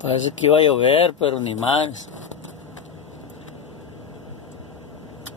Parece que iba a llover, pero ni más.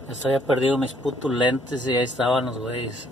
Esto había perdido mis putos lentes y ahí estaban los güeyes.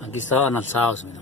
Aquí estaban alzados, mira.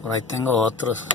Por ahí tengo otros.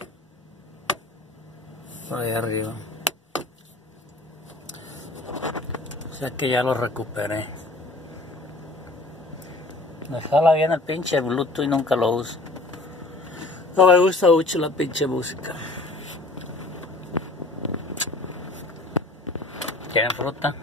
Por ahí arriba. O sea que ya los recuperé. Me jala bien el pinche Bluetooth y nunca lo uso. No me gusta mucho la pinche música. ¿Quieren fruta?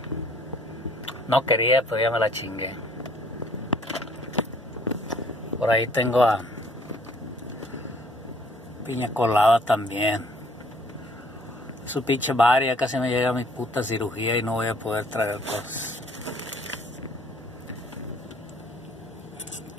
No quería, pero ya me la chingué. Por ahí tengo a piña colada también. Su pinche bar casi me llega mi puta cirugía y no voy a poder traer cosas.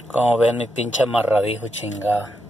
Como ven mi pinche amarradijo chingado.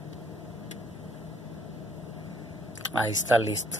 Ahí está listo.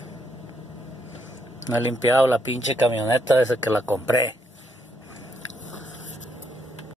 No he limpiado la pinche camioneta desde que la compré.